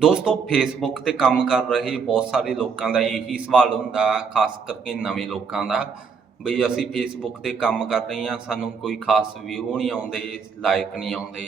ਦੋਸਤੋ ਫੇਸਬੁੱਕ ਤੇ ਕੰਮ ਕਰ ਰਹੇ ਬਹੁਤ ਸਾਰੇ ਲੋਕਾਂ ਦਾ ਇਹੀ ਸਵਾਲ ਹੁੰਦਾ, ਖਾਸ ਕਰਕੇ ਨਵੇਂ ਲੋਕਾਂ ਦਾ, ਬਈ ਅਸੀਂ ਫੇਸਬੁੱਕ ਤੇ ਕੰਮ ਕਰ ਰਹੇ ਹਾਂ, ਸਾਨੂੰ ਕੋਈ ਖਾਸ ਵਿਊ ਨਹੀਂ ਆਉਂਦੇ ਲਾਈਕ ਨਹੀਂ ਆਉਂਦੇ।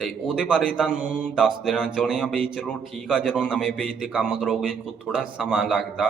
ਤੇ ਉਹਦੇ ਬਾਰੇ ਤੁਹਾਨੂੰ ਦੱਸ ਦੇਣਾ ਚਾਹੁੰਦੇ ਆ ਬਈ, ਚਲੋ ਠੀਕ ਆ, ਜਦੋਂ ਨਵੇਂ ਪੇਜ ਤੇ ਕੰਮ ਕਰੋਗੇ, ਕੋ ਥੋੜਾ ਸਮਾਂ ਲੱਗਦਾ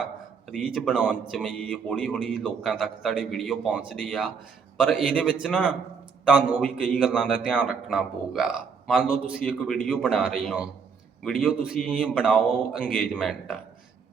ਰੀਚ ਬਣਾਉਣ ਚ ਵੀ ਹੌਲੀ ਹੌਲੀ ਲੋਕਾਂ ਤੱਕ ਤੁਹਾਡੀ ਵੀਡੀਓ ਪਹੁੰਚਦੀ ਆ। ਪਰ ਇਹਦੇ ਵਿੱਚ ਨਾ ਤੁਹਾਨੂੰ ਵੀ ਕਈ ਗੱਲਾਂ ਦਾ ਧਿਆਨ ਰੱਖਣਾ ਪਊਗਾ। ਮੰਨ ਲਓ ਤੁਸੀਂ ਇੱਕ ਵੀਡੀਓ ਬਣਾ ਰਹੇ ਹੋ। ਵੀਡੀਓ ਤੁਸੀਂ ਬਣਾਓ ਇੰਗੇਜਮੈਂਟ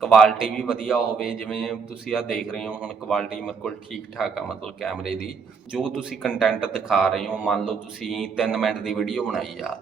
ਕੁਆਲਿਟੀ ਵੀ ਵਧੀਆ ਹੋਵੇ, ਜਿਵੇਂ ਤੁਸੀਂ ਆ ਦੇਖ ਰਹੇ ਹੋ, ਹੁਣ ਕੁਆਲਿਟੀ ਮੇਰੇ ਕੋਲ ਠੀਕ ਠਾਕ ਆ, ਮਤਲਬ ਕੈਮਰੇ ਦੀ। ਜੋ ਤੁਸੀਂ ਕੰਟੈਂਟ ਦਿਖਾ ਰਹੇ ਹੋ, ਮੰਨ ਲਓ ਤੁਸੀਂ 3 ਮਿੰਟ ਦੀ ਵੀਡੀਓ ਬਣਾਈ ਆ,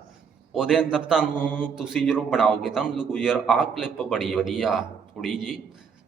ਉਹਦੇ ਅੰਦਰ ਤੁਹਾਨੂੰ ਤੁਸੀਂ ਜਦੋਂ ਬਣਾਓਗੇ ਤੁਹਾਨੂੰ ਲੱਗੂ ਯਾਰ ਆਹ ਕਲਿੱਪ ਬੜੀ ਵਧੀਆ ਥੋੜੀ ਜੀ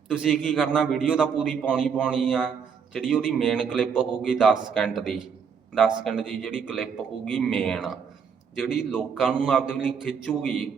ਤੁਸੀਂ ਕੀ ਕਰਨਾ, ਵੀਡੀਓ ਤਾਂ ਪੂਰੀ ਪਾਉਣੀ ਪਾਉਣੀ ਆ, ਜਿਹੜੀ ਉਹਦੀ ਮੇਨ ਕਲਿੱਪ ਹੋਊਗੀ 10 ਸਕਿੰਟ ਦੀ। 10 ਸਕਿੰਟ ਦੀ ਜਿਹੜੀ ਕਲਿੱਪ ਹੋਊਗੀ ਮੇਨ ਜਿਹੜੀ ਲੋਕਾਂ ਨੂੰ ਆਪਦੇ ਲਈ ਖਿੱਚੂਗੀ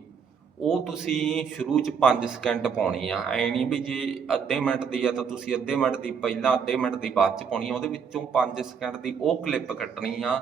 ਉਹ ਤੁਸੀਂ ਸ਼ੁਰੂ ਚ 5 ਸਕਿੰਟ ਪਾਉਣੀ ਆ। ਐ ਨਹੀਂ ਵੀ ਜੇ ਅੱਧੇ ਮਿੰਟ ਦੀ ਆ ਤਾਂ ਤੁਸੀਂ ਅੱਧੇ ਮਿੰਟ ਦੀ ਪਹਿਲਾਂ ਅੱਧੇ ਮਿੰਟ ਦੀ ਬਾਅਦ ਚ ਪਾਉਣੀ ਆ। ਉਹਦੇ ਵਿੱਚੋਂ 5 ਸਕਿੰਟ ਦੀ ਉਹ ਕਲਿੱਪ ਕੱਟਣੀ ਆ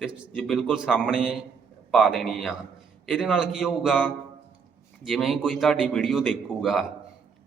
ਤੇ ਜੇ ਬਿਲਕੁਲ ਸਾਹਮਣੇ ਪਾ ਦੇਣੀ ਆ। ਇਹਦੇ ਨਾਲ ਕੀ ਹੋਊਗਾ? ਜਿਵੇਂ ਕੋਈ ਤੁਹਾਡੀ ਵੀਡੀਓ ਦੇਖੂਗਾ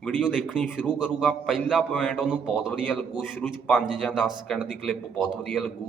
ਵੀਡੀਓ ਦੇਖਣੀ ਸ਼ੁਰੂ ਕਰੂਗਾ, ਪਹਿਲਾ ਪੁਆਇੰਟ ਉਹਨੂੰ ਬਹੁਤ ਵਧੀਆ ਲੱਗੂ। ਸ਼ੁਰੂ ਚ 5 ਜਾਂ 10 ਸਕਿੰਟ ਦੀ ਕਲਿੱਪ ਬਹੁਤ ਵਧੀਆ ਲੱਗੂ।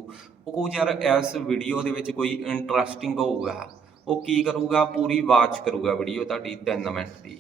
ਉਹ ਕਹੂ ਯਾਰ ਇਸ ਵੀਡੀਓ ਦੇ ਵਿੱਚ ਕੋਈ ਇੰਟਰਸਟਿੰਗ ਹੋਊਗਾ। ਉਹ ਕੀ ਕਰੂਗਾ? ਪੂਰੀ ਵਾਚ ਕਰੂਗਾ ਵੀਡੀਓ ਤੁਹਾਡੀ 3 ਮਿੰਟ ਦੀ।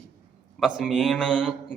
ਬਸ ਮੇਨ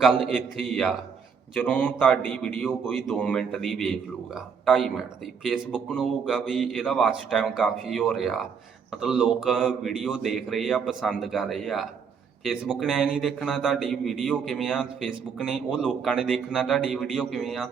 ਗੱਲ ਇੱਥੇ ਹੀ ਆ। ਜਦੋਂ ਤੁਹਾਡੀ ਵੀਡੀਓ ਕੋਈ 2 ਮਿੰਟ ਦੀ ਵੇਖ ਲੂਗਾ 2.5 ਮਿੰਟ ਦੀ। ਫੇਸਬੁੱਕ ਨੂੰ ਹੋਊਗਾ ਵੀ ਇਹਦਾ ਵਾਚ ਟਾਈਮ ਕਾਫੀ ਹੋ ਰਿਹਾ। ਮਤਲਬ ਲੋਕ ਵੀਡੀਓ ਦੇਖ ਰਹੇ ਆ, ਪਸੰਦ ਕਰ ਰਹੇ ਆ। ਫੇਸਬੁੱਕ ਨੇ ਐ ਨਹੀਂ ਦੇਖਣਾ ਤੁਹਾਡੀ ਵੀਡੀਓ ਕਿਵੇਂ ਆ। ਫੇਸਬੁੱਕ ਨੇ ਉਹ ਲੋਕਾਂ ਨੇ ਦੇਖਣਾ ਤੁਹਾਡੀ ਵੀਡੀਓ ਕਿਵੇਂ ਆ।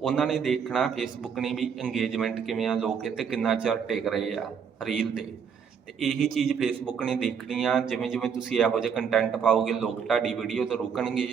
ਉਹਨਾਂ ਨੇ ਦੇਖਣਾ ਫੇਸਬੁੱਕ ਨੇ ਵੀ ਇੰਗੇਜਮੈਂਟ ਕਿਵੇਂ ਆ। ਲੋਕ ਇੱਥੇ ਕਿੰਨਾ ਚਿਰ ਟਿਕ ਰਹੇ ਆ। ਰੀਲ ਤੇ। ਤੇ ਇਹੀ ਚੀਜ਼ ਫੇਸਬੁੱਕ ਨੇ ਦੇਖਣੀ ਆ, ਜਿਵੇਂ ਜਿਵੇਂ ਤੁਸੀਂ ਇਹੋ ਜਿਹੇ ਕੰਟੈਂਟ ਪਾਓਗੇ, ਲੋਕ ਤੁਹਾਡੀ ਵੀਡੀਓ ਤੇ ਰੋਕਣਗੇ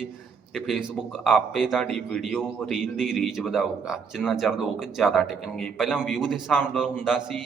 ਤੇ ਫੇਸਬੁੱਕ ਆਪੇ ਤੁਹਾਡੀ ਵੀਡੀਓ ਰੀਲ ਦੀ ਰੀਚ ਵਧਾਊਗਾ, ਜਿੰਨਾ ਚਿਰ ਲੋਕ ਜ਼ਿਆਦਾ ਟਿਕਣਗੇ। ਪਹਿਲਾਂ ਵਿਊ ਦੇ ਹਿਸਾਬ ਨਾਲ ਹੁੰਦਾ ਸੀ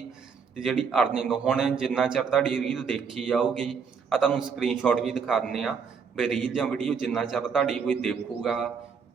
ਤੇ ਜਿਹੜੀ ਅਰਨਿੰਗ ਹੁਣ ਜਿੰਨਾ ਚਿਰ ਤੁਹਾਡੀ ਰੀਲ ਦੇਖੀ ਜਾਊਗੀ ਆ ਤੁਹਾਨੂੰ ਸਕਰੀਨਸ਼ਾਟ ਵੀ ਦਿਖਾ ਦਿੰਨੇ ਆ ਵੀ ਰੀਲ ਜਾਂ ਵੀਡੀਓ ਜਿੰਨਾ ਚਿਰ ਤੁਹਾਡੀ ਕੋਈ ਦੇਖੂਗਾ,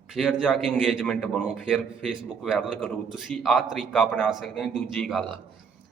ਫਿਰ ਜਾ ਕੇ ਇੰਗੇਜਮੈਂਟ ਬਣੂ, ਫਿਰ ਫੇਸਬੁੱਕ ਵਾਇਰਲ ਕਰੋ। ਤੁਸੀਂ ਆਹ ਤਰੀਕਾ ਅਪਣਾ ਸਕਦੇ ਹੋ, ਦੂਜੀ ਗੱਲ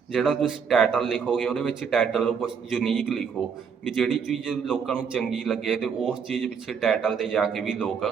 ਜਿਹੜਾ ਤੁਸੀਂ ਟਾਈਟਲ ਲਿਖੋਗੇ, ਉਹਦੇ ਵਿੱਚ ਟਾਈਟਲ ਕੁਝ ਯੂਨੀਕ ਲਿਖੋ ਵੀ ਜਿਹੜੀ ਚੀਜ਼ ਲੋਕਾਂ ਨੂੰ ਚੰਗੀ ਲੱਗੇ ਤੇ ਉਸ ਚੀਜ਼ ਪਿੱਛੇ ਟਾਈਟਲ ਤੇ ਜਾ ਕੇ ਵੀ ਲੋਕ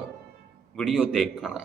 ਵੀਡੀਓ ਦੇਖਣ।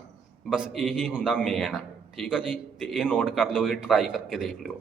ਬਸ ਇਹੀ ਹੁੰਦਾ ਮੇਨ ਠੀਕ ਆ ਜੀ? ਤੇ ਇਹ ਨੋਟ ਕਰ ਲਓ, ਇਹ ਟਰਾਈ ਕਰਕੇ ਦੇਖ ਲਿਓ।